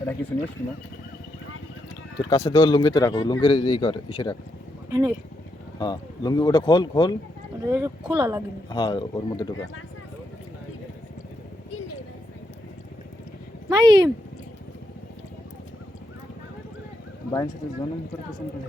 এটা কিছু নিয়ে এসছি না তোর কাছে তো লুঙ্গিতে রাখো লুঙ্গির ই কর ইসে রাখ এনে? হ্যাঁ লুঙ্গি ওটা খোল খোল। ওটা এই যে খোলা লাগেনি হ্যাঁ ওর মধ্যে ঢোকা। মাইম বাইন সাথে জন্ম করে পেছন করে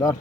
ধর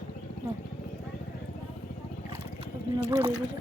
না বড় বড়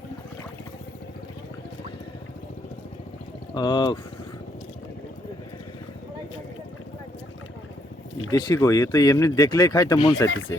দেশি কই এ তো এমনি দেখলেই খাইতে মন চাইতেছে।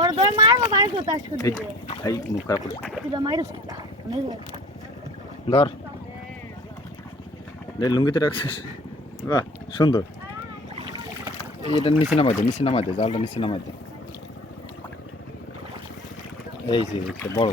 ওর দই মারবো বাইরে তো তাস করে এই মুখ খারাপ করে তুই মাইরো ধর। এই লুঙ্গিতে রাখছিস। বাহ সুন্দর। এই এটা নিচে নামাই দে নিচে নামাই দে জালটা নিচে নামাই দে। এই যে একটা বড়।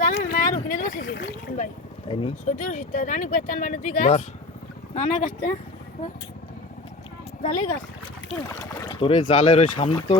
জানেন মায়ের ওখানে তো বসেছি। ভাই তাই নি। সত্যি সত্যি রানী গাছ মানে তুই গাছ। নানা গাছটা। জালে গাছ। তোর এই জালের ওই সামনে তো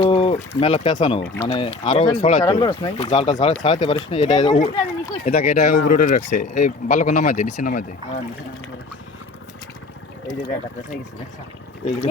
মেলা পেঁচানো মানে আরও জালটা ছাড়া ছাড়াতে পারিস না? এটা এটা এটা উপরে উঠে রাখছে। এই ভালো করে নামাই দে। নিচে নামাই দে।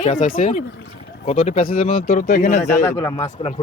পেঁচাইছে কতটি পেঁচাইছে মানে তোর তো এখানে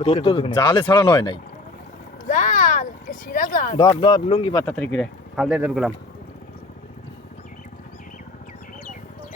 তোর তো জালে ছাড়ানো হয় নাই। জাল সিরা জাল। লুঙ্গি পাতা গুলাম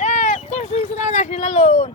এ কোন সুই সুরা যাস লালন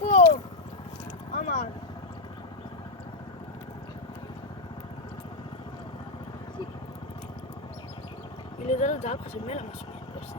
কো আমার ইলে জাল কাছে মেলা মাছ করছে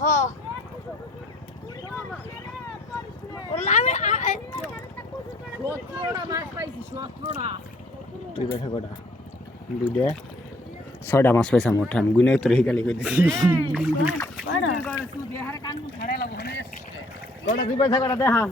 হ্যাঁ ওর নামে তুই পাইছ কটা? দুইটা। ছয়টা মাছ পাইছা মোট আমি গুনে তোর হিকালি করে দিছি কটা তুই পাইছা কটা দে হ্যাঁ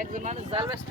একজন মানুষ জাল ব্যস্ত